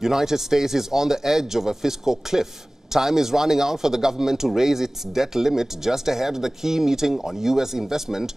United States is on the edge of a fiscal cliff. Time is running out for the government to raise its debt limit just ahead of the key meeting on U.S. investment.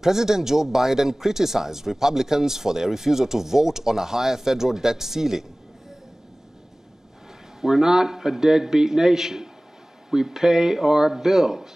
President Joe Biden criticized Republicans for their refusal to vote on a higher federal debt ceiling. We're not a deadbeat nation. We pay our bills.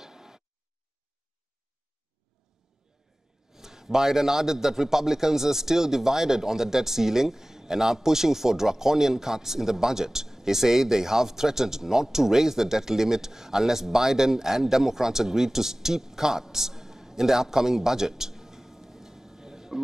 Biden added that Republicans are still divided on the debt ceiling and are pushing for draconian cuts in the budget. He said they have threatened not to raise the debt limit unless Biden and Democrats agree to steep cuts in the upcoming budget.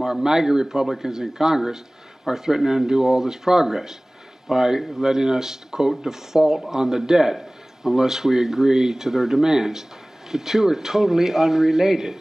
Our MAGA Republicans in Congress are threatening to do all this progress by letting us, quote, default on the debt unless we agree to their demands. The two are totally unrelated.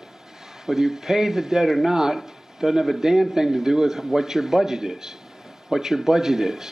Whether you pay the debt or not doesn't have a damn thing to do with what your budget is what your budget is,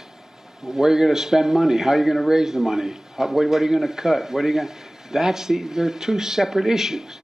where you're going to spend money, how you're going to raise the money, how, what, what, are you going to cut, what are you going to, that's the, they're two separate issues.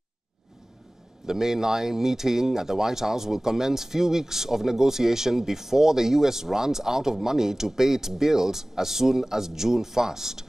The May 9 meeting at the White House will commence few weeks of negotiation before the U.S. runs out of money to pay its bills as soon as June 1st.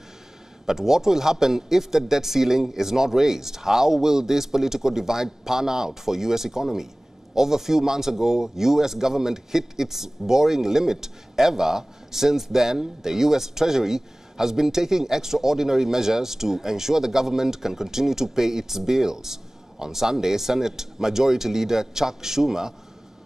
But what will happen if the debt ceiling is not raised? How will this political divide pan out for U.S. economy? Over a few months ago, U.S. government hit its borrowing limit ever. Since then, the U.S. Treasury has been taking extraordinary measures to ensure the government can continue to pay its bills. On Sunday, Senate Majority Leader Chuck Schumer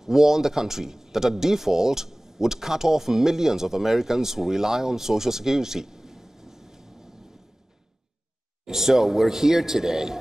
warned the country that a default would cut off millions of Americans who rely on Social Security. So we're here today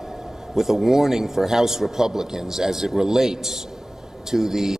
with a warning for House Republicans as it relates to the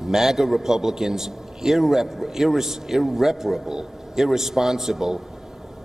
MAGA Republicans' irrep- irre- irreparable, irresponsible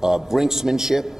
uh, brinksmanship,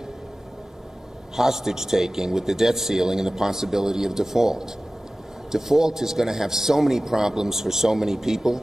hostage taking with the debt ceiling and the possibility of default. Default is going to have so many problems for so many people,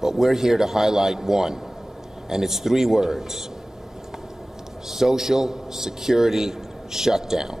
but we're here to highlight one, and it's three words Social Security Shutdown.